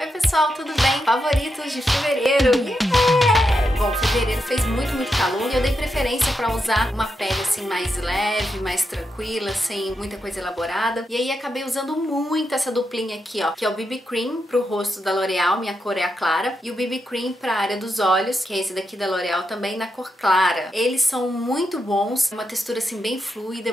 Oi pessoal, tudo bem? Favoritos de fevereiro! Yeah! Bom, fevereiro fez muito, muito calor e eu dei preferência para usar uma pele assim mais leve, mais tranquila, sem muita coisa elaborada. E aí acabei usando muito essa duplinha aqui, ó, que é o BB Cream pro rosto da L'Oreal, minha cor é a clara, e o BB Cream pra área dos olhos, que é esse daqui da L'Oreal também, na cor clara. Eles são muito bons, uma textura assim bem fluida,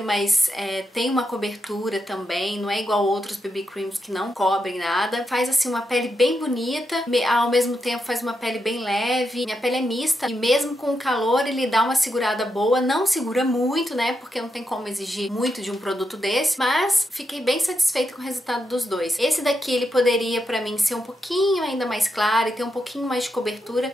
mas é, tem uma cobertura também, não é igual outros BB Creams que não cobrem nada. Faz assim uma pele bem bonita, ao mesmo tempo faz uma pele bem leve. Minha pele é mista e mesmo com o calor ele dá uma segurada boa, não segura muito, né, porque não tem como exigir muito de um produto desse, mas fiquei bem satisfeita com o resultado dos dois. Esse daqui ele poderia para mim ser um pouquinho ainda mais claro e ter um pouquinho mais de cobertura,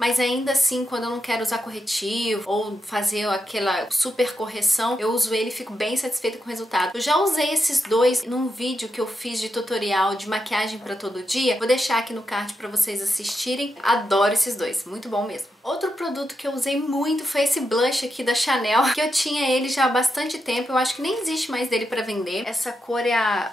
mas ainda assim quando eu não quero usar corretivo ou fazer aquela super correção, eu uso ele e fico bem satisfeita com o resultado. Eu já usei esses dois num vídeo que eu fiz de tutorial de maquiagem para todo dia, vou deixar aqui no card para vocês assistirem. Adoro esses dois, muito bom mesmo. Outro produto que eu usei muito foi esse blush aqui da Chanel, que eu tinha ele já há bastante tempo, eu acho que nem existe mais dele pra vender. Essa cor é a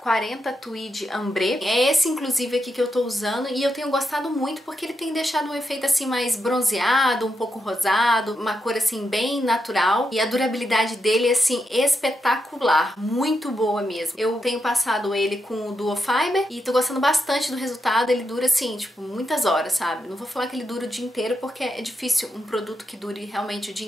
40 Tweed Ambré. É esse, inclusive, aqui que eu tô usando e eu tenho gostado muito porque ele tem deixado um efeito assim mais bronzeado, um pouco rosado, uma cor assim bem natural e a durabilidade dele é assim espetacular, muito boa mesmo. Eu tenho passado ele com o Duo Fiber e tô gostando bastante do resultado, ele dura assim, tipo, muitas horas, sabe? Não vou falar que ele dura o dia inteiro porque é difícil difícil um produto que dure realmente o dia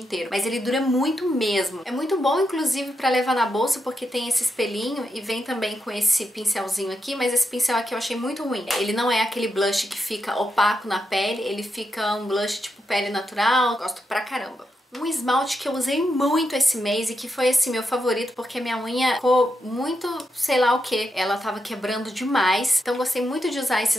inteiro, mas ele dura muito mesmo. É muito bom, inclusive, para levar na bolsa, porque tem esse espelhinho e vem também com esse pincelzinho aqui, mas esse pincel aqui eu achei muito ruim. Ele não é aquele blush que fica opaco na pele, ele fica um blush tipo pele natural, gosto pra caramba. Um esmalte que eu usei muito esse mês e que foi assim meu favorito porque minha unha ficou muito sei lá o que. Ela tava quebrando demais. Então gostei muito de usar esse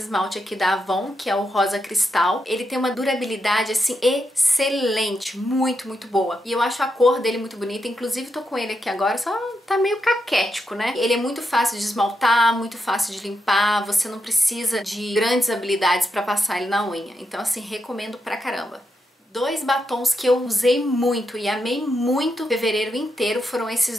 esmalte aqui da Avon, que é o rosa cristal. Ele tem uma durabilidade assim excelente, muito, muito boa. E eu acho a cor dele muito bonita. Inclusive tô com ele aqui agora, só tá meio caquético, né? Ele é muito fácil de esmaltar, muito fácil de limpar. Você não precisa de grandes habilidades para passar ele na unha. Então assim, recomendo pra caramba. Dois batons que eu usei muito e amei muito fevereiro inteiro foram esses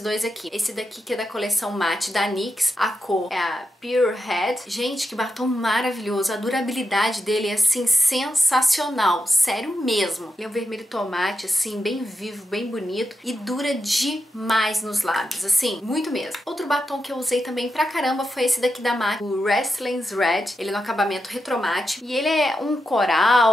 dois aqui. Esse daqui que é da coleção Matte da NYX, a cor é a Pure Head. Gente, que batom maravilhoso. A durabilidade dele é assim sensacional, sério mesmo. Ele é um vermelho tomate assim, bem vivo, bem bonito e dura demais nos lábios, assim, muito mesmo. Outro batom que eu usei também pra caramba foi esse daqui da MAC, o Wrestling's Red. Ele é no acabamento retromate e ele é um coral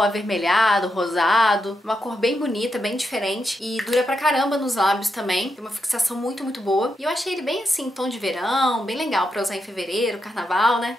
avermelhado, rosado, uma cor bem bonita, bem diferente e dura pra caramba nos lábios também. Tem uma fixação muito, muito boa. E eu achei ele bem assim, tom de verão, bem legal pra usar em fevereiro, carnaval, né?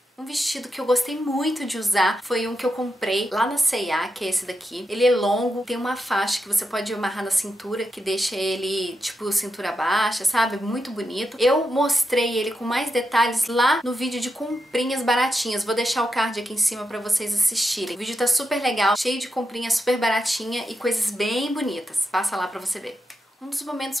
Um vestido que eu gostei muito de usar foi um que eu comprei lá na C&A, que é esse daqui. Ele é longo, tem uma faixa que você pode amarrar na cintura, que deixa ele, tipo, cintura baixa, sabe? Muito bonito. Eu mostrei ele com mais detalhes lá no vídeo de comprinhas baratinhas. Vou deixar o card aqui em cima pra vocês assistirem. O vídeo tá super legal, cheio de comprinha super baratinha e coisas bem bonitas. Passa lá pra você ver. Um dos momentos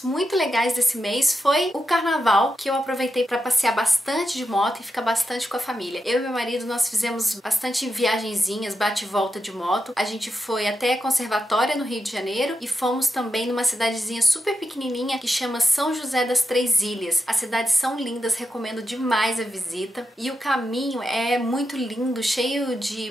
muito legais desse mês foi o carnaval, que eu aproveitei para passear bastante de moto e ficar bastante com a família. Eu e meu marido, nós fizemos bastante viagenzinhas, bate volta de moto. A gente foi até a Conservatória no Rio de Janeiro e fomos também numa cidadezinha super pequenininha que chama São José das Três Ilhas. As cidades são lindas, recomendo demais a visita. E o caminho é muito lindo, cheio de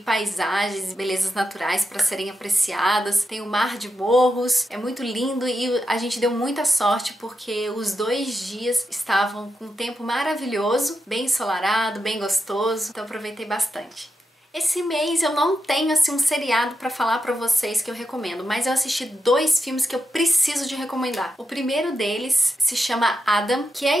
paisagens e belezas naturais para serem apreciadas. Tem o mar de morros, é muito lindo e a gente deu muita sorte porque os dois dias estavam com um tempo maravilhoso, bem ensolarado, bem gostoso, então aproveitei bastante. Esse mês eu não tenho assim um seriado para falar para vocês que eu recomendo, mas eu assisti dois filmes que eu preciso de recomendar. O primeiro deles se chama Adam, que é a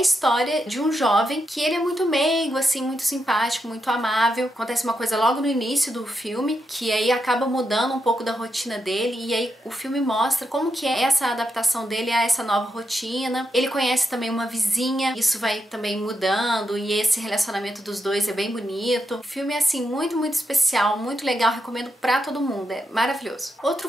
história de um jovem que ele é muito meigo, assim, muito simpático, muito amável. Acontece uma coisa logo no início do filme, que aí acaba mudando um pouco da rotina dele e aí o filme mostra como que é essa adaptação dele a essa nova rotina. Ele conhece também uma vizinha, isso vai também mudando e esse relacionamento dos dois é bem bonito. O filme é assim muito, muito especial, muito legal, recomendo pra todo mundo, é maravilhoso. Outro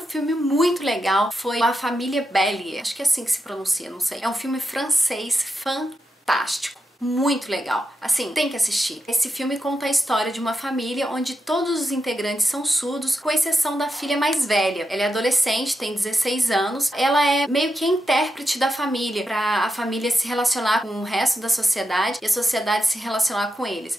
filme muito legal foi A Família Bellier, acho que é assim que se pronuncia, não sei. É um filme francês fantástico muito legal. Assim, tem que assistir. Esse filme conta a história de uma família onde todos os integrantes são surdos, com exceção da filha mais velha. Ela é adolescente, tem 16 anos. Ela é meio que a intérprete da família, para a família se relacionar com o resto da sociedade e a sociedade se relacionar com eles.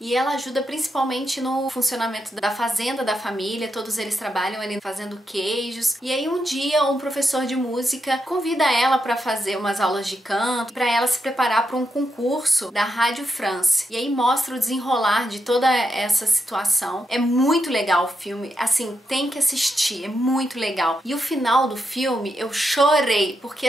E ela ajuda principalmente no funcionamento da fazenda da família, todos eles trabalham ali fazendo queijos. E aí um dia um professor de música convida ela para fazer umas aulas de canto, para ela se preparar para um concurso da Rádio France. E aí mostra o desenrolar de toda essa situação. É muito legal o filme, assim, tem que assistir, é muito legal. E o final do filme eu chorei, porque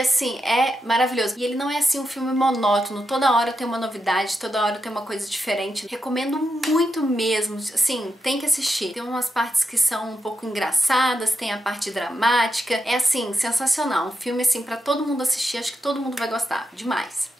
assim, é maravilhoso. E ele não é assim um filme monótono, toda hora tem uma novidade, toda hora tem uma coisa diferente. Recomendo muito mesmo, assim, tem que assistir. Tem umas partes que são um pouco engraçadas, tem a parte dramática. É assim, sensacional. Um filme assim para todo mundo assistir, acho que todo mundo vai gostar demais.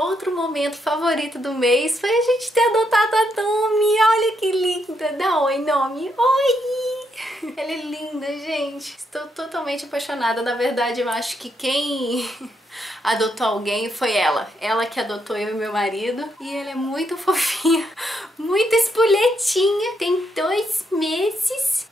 Outro momento favorito do mês foi a gente ter adotado a Domi. Olha que linda. Dá oi, nome. Oi! Ela é linda, gente. Estou totalmente apaixonada. Na verdade, eu acho que quem adotou alguém foi ela. Ela que adotou eu e meu marido. E ela é muito fofinha, muito espolhetinha. Tem dois meses.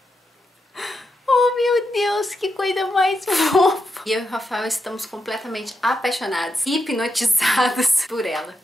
Oh, meu Deus, que coisa mais fofa! E eu e o Rafael estamos completamente apaixonados, hipnotizados por ela.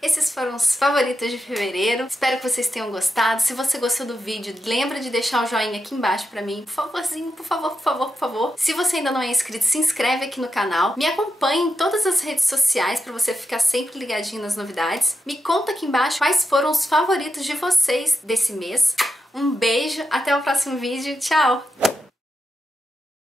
Esses foram os favoritos de fevereiro. Espero que vocês tenham gostado. Se você gostou do vídeo, lembra de deixar o joinha aqui embaixo pra mim. Por favorzinho, por favor, por favor, por favor. Se você ainda não é inscrito, se inscreve aqui no canal. Me acompanhe em todas as redes sociais pra você ficar sempre ligadinho nas novidades. Me conta aqui embaixo quais foram os favoritos de vocês desse mês. Um beijo, até o próximo vídeo, tchau!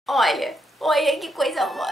Olha, olha que coisa boa!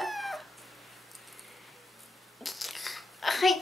Ai!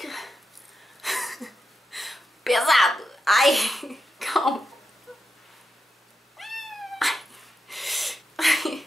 Pesado! Ai! Calma! Ai.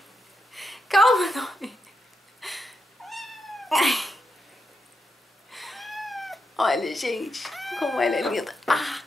Calma, nome! Olha, gente, como ela é linda! Ah.